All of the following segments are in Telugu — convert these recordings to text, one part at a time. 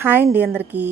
హాయ్ అండి అందరికీ.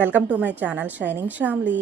Welcome to my channel shining family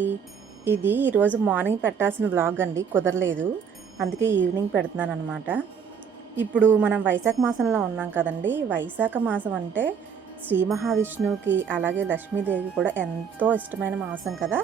ఇది ఈరోజు మార్నింగ్ పెట్టాల్సిన బ్లాగ్ అండి కుదరలేదు. అందుకే ఈవినింగ్ పెడుతున్నాను అనమాట ఇప్పుడు మనం వైశాఖ మాసంలో ఉన్నాం కదండి. వైశాఖ మాసం అంటే శ్రీ మహావిష్ణువుకి అలాగే లక్ష్మీదేవి కూడా ఎంతో ఇష్టమైన మాసం కదా.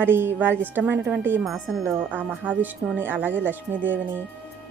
మరి వారికి ఇష్టమైనటువంటి ఈ మాసంలో ఆ మహావిష్ణువుని అలాగే లక్ష్మీదేవిని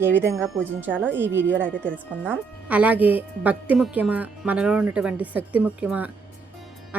ఏ విధంగా పూజించాలో ఈ వీడియోలో అయితే తెలుసుకుందాం. అలాగే భక్తి ముఖ్యమా మనలో ఉన్నటువంటి శక్తి ముఖ్యమా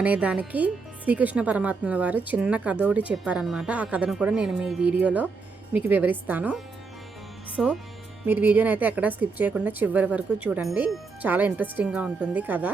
అనే దానికి శ్రీకృష్ణ పరమాత్మల వారు చిన్న కథ ఒకటి చెప్పారనమాట ఆ కథను కూడా నేను మీ వీడియోలో మీకు వివరిస్తాను. సో మీరు వీడియోని అయితే ఎక్కడా స్కిప్ చేయకుండా చివరి వరకు చూడండి. చాలా ఇంట్రెస్టింగ్గా ఉంటుంది కథ.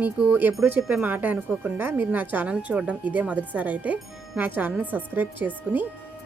మీకు ఎప్పుడూ చెప్పే మాట అనుకోకుండా మీరు నా ఛానల్ చూడడం ఇదే మొదటిసారి అయితే నా ఛానల్ని సబ్స్క్రైబ్ చేసుకుని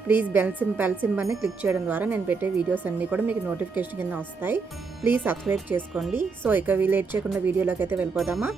ప్లీజ్ బెల్ సిమ్ బెల్ సింబల్ని క్లిక్ చేయడం ద్వారా నేను పెట్టే వీడియోస్ అన్నీ కూడా మీకు నోటిఫికేషన్ కింద వస్తాయి. ప్లీజ్ సబ్స్క్రైబ్ చేసుకోండి. సో ఇక వీలేట్ చేయకుండా వీడియోలోకి అయితే వెళ్ళిపోదామా?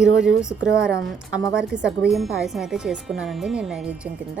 ఈరోజు శుక్రవారం అమ్మవారికి సగ్గుబియ్యం పాయసం అయితే చేసుకున్నానండి నేను నైవేద్యం కింద.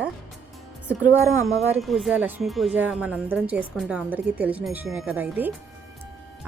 శుక్రవారం అమ్మవారి పూజ లక్ష్మీ పూజ మనందరం చేసుకుంటాం. అందరికీ తెలిసిన విషయమే కదా ఇది.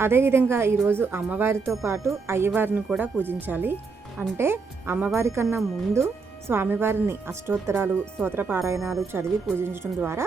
అదేవిధంగా ఈరోజు అమ్మవారితో పాటు అయ్యవారిని కూడా పూజించాలి. అంటే అమ్మవారి కన్నా ముందు స్వామివారిని అష్టోత్తరాలు సోత్రపారాయణాలు చదివి పూజించడం ద్వారా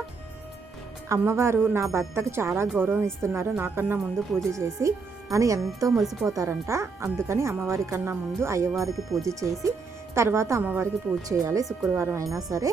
అమ్మవారు నా భర్తకు చాలా గౌరవం ఇస్తున్నారు. నాకన్నా ముందు పూజ చేసి అని ఎంతో మురిసిపోతారంట. అందుకని అమ్మవారి కన్నా ముందు అయ్యవారికి పూజ చేసి తర్వాత అమ్మవారికి పూజ చేయాలి శుక్రవారం అయినా సరే.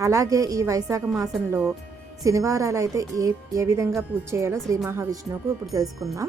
అలాగే ఈ వైశాఖ మాసంలో శనివారాలు అయితే ఏ ఏ విధంగా పూజ చేయాలో శ్రీ మహావిష్ణువుకు ఇప్పుడు తెలుసుకుందాం.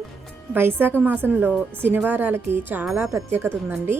వైశాఖ మాసంలో శనివారాలకి చాలా ప్రత్యేకత ఉందండి.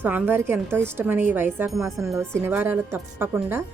స్వామివారికి ఎంతో ఇష్టమైన ఈ వైశాఖ మాసంలో శనివారాలు తప్పకుండా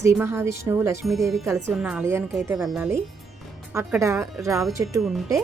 శ్రీ మహావిష్ణువు లక్ష్మీదేవి కలిసి ఉన్న ఆలయానికి అయితే వెళ్ళాలి. అక్కడ రావి చెట్టు ఉంటే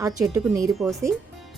ఆ చెట్టుకు నీరు పోసి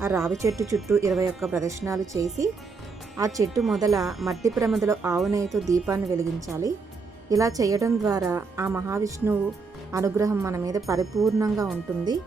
ఆ రావి చెట్టు చుట్టూ ఇరవై ఒక్క ప్రదర్శనలు చేసి ఆ చెట్టు మొదల మట్టి ప్రమదలో ఆవునయ్యతో దీపాన్ని వెలిగించాలి. ఇలా చేయడం ద్వారా ఆ మహావిష్ణువు అనుగ్రహం మన మీద పరిపూర్ణంగా ఉంటుంది.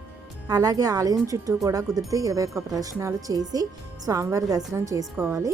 అలాగే ఆలయం చుట్టూ కూడా కుదిరితే ఇరవై ఒక్క ప్రదర్శనాలు చేసి స్వామివారి దర్శనం చేసుకోవాలి.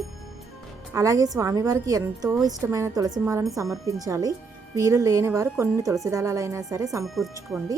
అలాగే స్వామివారికి ఎంతో ఇష్టమైన తులసి మాలను సమర్పించాలి. వీలు లేనివారు కొన్ని తులసి దళాలైనా సరే సమకూర్చుకోండి.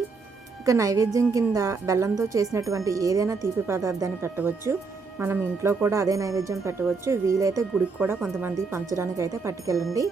ఇక నైవేద్యం కింద బెల్లంతో చేసినటువంటి ఏదైనా తీపి పదార్థాన్ని పెట్టవచ్చు. మనం ఇంట్లో కూడా అదే నైవేద్యం పెట్టవచ్చు. వీలైతే గుడికి కూడా కొంతమంది పంచడానికి అయితే పట్టుకెళ్ళండి.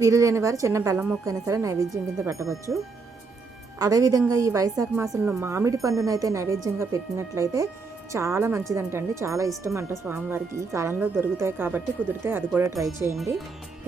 వీలు లేని వారు చిన్న బెల్లం మొక్క అయినా సరే నైవేద్యం కింద పెట్టవచ్చు. అదేవిధంగా ఈ వైశాఖ మాసంలో మామిడి పండునైతే నైవేద్యంగా పెట్టినట్లయితే చాలా మంచిదంటండి చాలా ఇష్టం అంట స్వామివారికి. ఈ కాలంలో దొరుకుతాయి కాబట్టి కుదిరితే అది కూడా ట్రై చేయండి.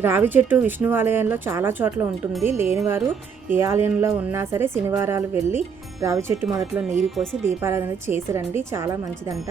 రావి చెట్టు విష్ణు ఆలయంలో చాలా చోట్ల ఉంటుంది. లేనివారు ఏ ఆలయంలో ఉన్నా సరే శనివారాలు వెళ్ళి రావి చెట్టు మొదట్లో నీరు పోసి దీపారాధన చేసిరండి. చాలా మంచిదంట.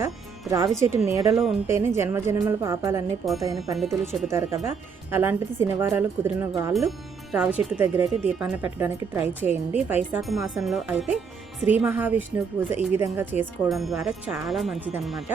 రావి చెట్టు నీడలో ఉంటేనే జన్మజన్మల పాపాలన్నీ పోతాయని పండితులు చెబుతారు కదా. అలాంటిది శనివారాలు కుదిరిన వాళ్ళు రావి చెట్టు దగ్గర అయితే దీపాన్ని పెట్టడానికి ట్రై చేయండి. వైశాఖ మాసంలో అయితే శ్రీ మహావిష్ణువు పూజ ఈ విధంగా చేసుకోవడం ద్వారా చాలా మంచిదన్నమాట.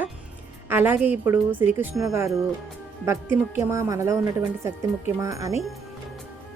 అలాగే ఇప్పుడు శ్రీకృష్ణుల వారు భక్తి ముఖ్యమా మనలో ఉన్నటువంటి శక్తి ముఖ్యమా అని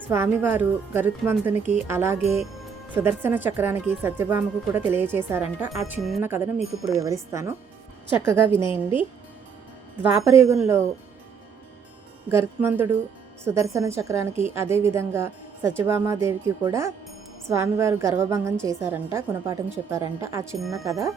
స్వామివారు గరుత్మంతునికి అలాగే సుదర్శన చక్రానికి సత్యభామకు కూడా తెలియజేశారంట ఆ చిన్న కథను మీకు ఇప్పుడు వివరిస్తాను. చక్కగా వినేయండి. ద్వాపరయుగంలో గరుత్మంతుడు సుదర్శన చక్రానికి అదేవిధంగా సత్యభామాదేవికి కూడా స్వామివారు గర్వభంగం చేశారంట గుణపాఠం చెప్పారంట. ఆ చిన్న కథ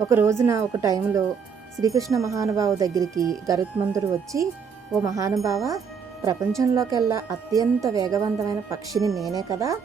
ఒక రోజున ఒక టైంలో శ్రీకృష్ణ మహానుభావు దగ్గరికి గరుత్మంతుడు వచ్చి ఓ మహానుభావ ప్రపంచంలోకెల్లా అత్యంత వేగవంతమైన పక్షిని నేనే కదా.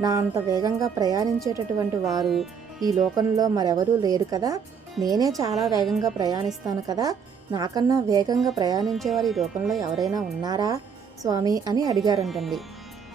నా అంత వేగంగా ప్రయాణించేటటువంటి వారు ఈ లోకంలో మరెవరూ లేరు కదా. నేనే చాలా వేగంగా ప్రయాణిస్తాను కదా. నాకన్నా వేగంగా ప్రయాణించేవారు ఈ లోకంలో ఎవరైనా ఉన్నారా? స్వామి అని అడిగారంటండి.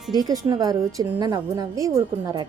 శ్రీకృష్ణ వారు చిన్న నవ్వు నవ్వి ఊరుకున్నారట.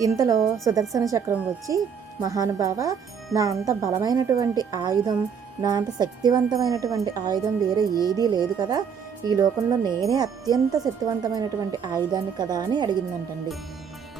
ఇంతలో సుదర్శన చక్రం వచ్చి మహానుభావ నా అంత బలమైనటువంటి ఆయుధం నా అంత శక్తివంతమైనటువంటి ఆయుధం వేరే ఏదీ లేదు కదా? ఈ లోకంలో నేనే అత్యంత శక్తివంతమైనటువంటి ఆయుధాన్ని కదా? అని అడిగిందంటండి.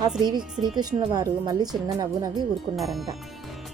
ఆ శ్రీ శ్రీకృష్ణుల వారు మళ్ళీ చిన్న నవ్వు నవ్వి ఊరుకున్నారంట.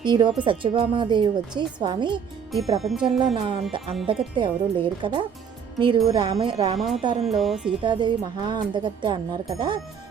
ఈలోపు సత్యభామాదేవి వచ్చి స్వామి ఈ ప్రపంచంలో నా అంత అందగత్తె ఎవరూ లేరు కదా? మీరు రామ రామావతారంలో సీతాదేవి మహా అందగత్తె అన్నారు కదా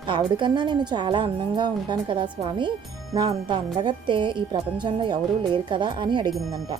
ఆవిడ కన్నా నేను చాలా అందంగా ఉంటాను కదా స్వామి నా అంత అందగత్తె ఈ ప్రపంచంలో ఎవరూ లేరు కదా అని అడిగిందంట.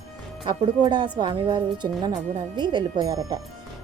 అప్పుడు కూడా స్వామివారు చిన్న నవ్వు నవ్వి వెళ్ళిపోయారట.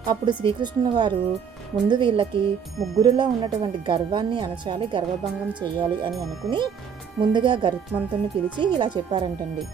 అప్పుడు శ్రీకృష్ణుల వారు ముందు వీళ్ళకి ముగ్గురులో ఉన్నటువంటి గర్వాన్ని అణచాలి గర్వభంగం చేయాలి అని అనుకుని ముందుగా గరుత్మంతుని పిలిచి ఇలా చెప్పారంటండి.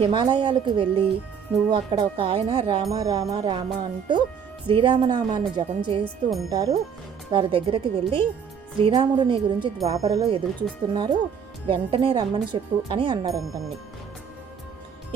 హిమాలయాలకు వెళ్ళి నువ్వు అక్కడ ఒక ఆయన రామ రామ రామ అంటూ శ్రీరామనామాన్ని జపం చేస్తూ ఉంటారు. వారి దగ్గరికి వెళ్ళి శ్రీరాముడు నీ గురించి ద్వాపరలో ఎదురు చూస్తున్నారు. వెంటనే రమ్మని చెప్పు అని అన్నారంటండి.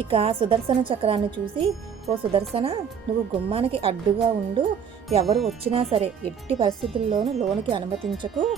ఇక సుదర్శన చక్రాన్ని చూసి ఓ సుదర్శన నువ్వు గుమ్మానికి అడ్డుగా ఉండు. ఎవరు వచ్చినా సరే ఎట్టి పరిస్థితుల్లోనూ లోనికి అనుమతించకు.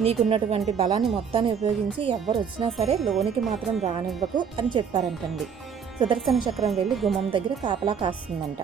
నీకున్నటువంటి బలాన్ని మొత్తాన్ని ఉపయోగించి ఎవరు వచ్చినా సరే లోనికి మాత్రం రానివ్వకు అని చెప్పారంటండి. సుదర్శన చక్రం వెళ్ళి గుమ్మం దగ్గర కాపలా కాస్తుందంట.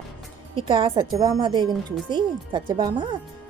ఇక సత్యభామాదేవిని చూసి సత్యభామ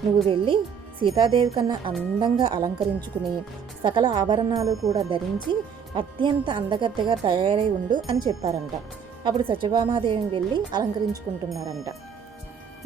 నువ్వు వెళ్ళి సీతాదేవి కన్నా అందంగా అలంకరించుకుని సకల ఆభరణాలు కూడా ధరించి అత్యంత అందగత్తగా తయారై ఉండు అని చెప్పారంట. అప్పుడు సత్యభామాదేవిని వెళ్ళి అలంకరించుకుంటున్నారంట.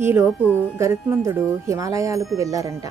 ఈలోపు గరుత్మంతుడు హిమాలయాలకు వెళ్ళారంట.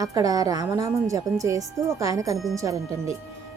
అక్కడ రామనామం జపం చేస్తూ ఒక ఆయన కనిపించారంటండి.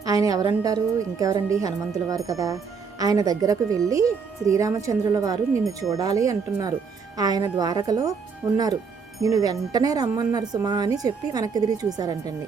ఆయన ఎవరంటారు? ఇంకెవరండి? హనుమంతుల వారు కదా. ఆయన దగ్గరకు వెళ్ళి శ్రీరామచంద్రుల వారు నిన్ను చూడాలి అంటున్నారు. ఆయన ద్వారకలో ఉన్నారు. నిన్ను వెంటనే రమ్మన్నారు సుమా అని చెప్పి వెనక్కి తిరిగి చూశారంటండి.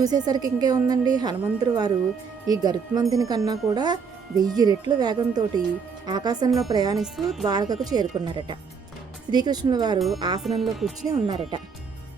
చూసేసరికి ఇంకే ఉందండి హనుమంతుడు వారు ఈ గరుత్మంతుని కన్నా కూడా వెయ్యి రెట్లు వేగంతో ఆకాశంలో ప్రయాణిస్తూ ద్వారకకు చేరుకున్నారట. శ్రీకృష్ణుల వారు ఆసనంలో కూర్చుని ఉన్నారట.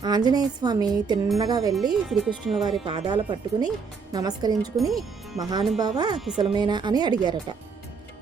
ఆంజనేయ స్వామి తిన్నగా వెళ్ళి శ్రీకృష్ణుల వారి పాదాలు పట్టుకుని నమస్కరించుకుని మహానుభావ కుశలమేనా? అని అడిగారట.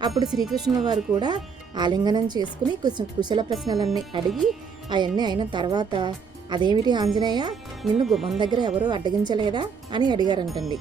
అప్పుడు శ్రీకృష్ణుల వారు కూడా ఆలింగనం చేసుకుని కుశల ప్రశ్నలన్నీ అడిగి అవన్నీ అయిన తర్వాత అదేమిటి ఆంజనేయ? నిన్ను గుమ్మం దగ్గర ఎవరూ అడ్డగించలేదా? అని అడిగారంటండి.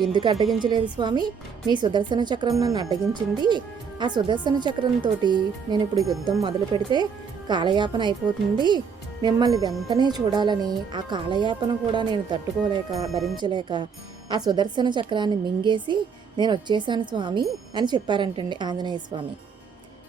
ఎందుకు అడ్డగించలేదు స్వామి? మీ సుదర్శన చక్రం నన్ను అడ్డగించింది. ఆ సుదర్శన చక్రంతో నేను ఇప్పుడు యుద్ధం మొదలు పెడితే కాలయాపన అయిపోతుంది. మిమ్మల్ని వెంటనే చూడాలని ఆ కాలయాపన కూడా నేను తట్టుకోలేక భరించలేక ఆ సుదర్శన చక్రాన్ని మింగేసి నేను వచ్చేసాను స్వామి అని చెప్పారంటండి ఆంజనేయ స్వామి.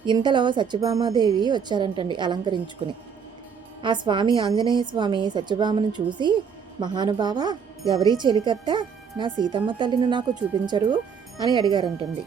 ఇంతలో సత్యభామాదేవి వచ్చారంటండి అలంకరించుకుని. ఆ స్వామి ఆంజనేయ స్వామి సత్యభామను చూసి మహానుభావ ఎవరీ చెలికత్త నా సీతమ్మ తల్లిని నాకు చూపించరు? అని అడిగారంటండి.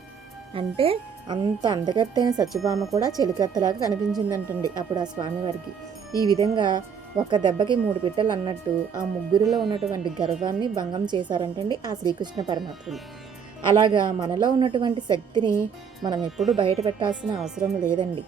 అంటే అంత అందగత్తైన సత్యభామ కూడా చెలికత్తలాగా కనిపించిందంటండి అప్పుడు ఆ స్వామివారికి ఈ విధంగా ఒక దెబ్బకి మూడు పిట్టలు అన్నట్టు ఆ ముగ్గురిలో ఉన్నటువంటి గర్వాన్ని భంగం చేశారంటండి ఆ శ్రీకృష్ణ పరమాత్ముడు అలాగా మనలో ఉన్నటువంటి శక్తిని మనం ఎప్పుడు బయట పెట్టాల్సిన అవసరం లేదండి.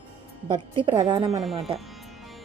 భక్తి ప్రధానం అన్నమాట.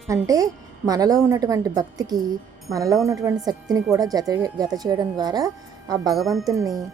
అంటే మనలో ఉన్నటువంటి భక్తికి మనలో ఉన్నటువంటి శక్తిని కూడా జత జత చేయడం ద్వారా ఆ భగవంతుని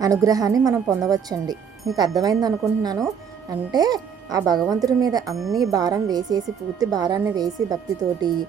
అనుగ్రహాన్ని మనం పొందవచ్చండి. మీకు అర్థమైంది అనుకుంటున్నాను? అంటే ఆ భగవంతుడి మీద అన్ని భారం వేసేసి పూర్తి భారాన్ని వేసి భక్తితోటి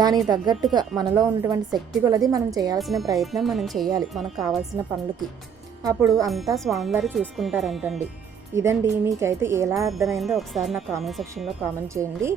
దానికి తగ్గట్టుగా మనలో ఉన్నటువంటి శక్తి కొలది మనం చేయాల్సిన ప్రయత్నం మనం చేయాలి మనకు కావాల్సిన పనులకి. అప్పుడు అంతా స్వామివారు చూసుకుంటారంటండి. ఇదండి మీకైతే ఎలా అర్థమైందో ఒకసారి నా కామెంట్ సెక్షన్లో కామెంట్ చేయండి.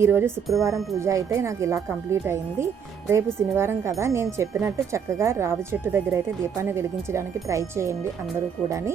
ఈరోజు శుక్రవారం పూజ అయితే నాకు ఇలా కంప్లీట్ అయింది. రేపు శనివారం కదా నేను చెప్పినట్టు చక్కగా రావి చెట్టు దగ్గర అయితే దీపాన్ని వెలిగించడానికి ట్రై చేయండి అందరూ కూడాని.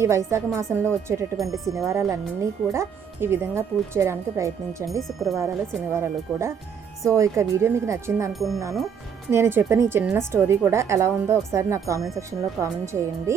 ఈ వైశాఖ మాసంలో వచ్చేటటువంటి శనివారాలన్నీ కూడా ఈ విధంగా పూజ చేయడానికి ప్రయత్నించండి. శుక్రవారాలు శనివారాలు కూడా సో ఇక వీడియో మీకు నచ్చింది అనుకుంటున్నాను. నేను చెప్పిన ఈ చిన్న స్టోరీ కూడా ఎలా ఉందో ఒకసారి నా కామెంట్ సెక్షన్లో కామెంట్ చేయండి.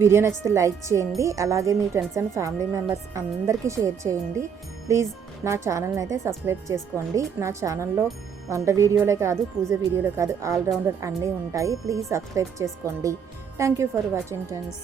వీడియో నచ్చితే లైక్ చేయండి. అలాగే మీ ఫ్రెండ్స్ అండ్ ఫ్యామిలీ మెంబర్స్ అందరికీ షేర్ చేయండి. ప్లీజ్ నా ఛానల్ని అయితే సబ్స్క్రైబ్ చేసుకోండి. నా ఛానల్లో వంట వీడియోలే కాదు పూజ వీడియోలే కాదు ఆల్రౌండర్ అన్నీ ఉంటాయి. ప్లీజ్ సబ్స్క్రైబ్ చేసుకోండి. Thank you for watching friends.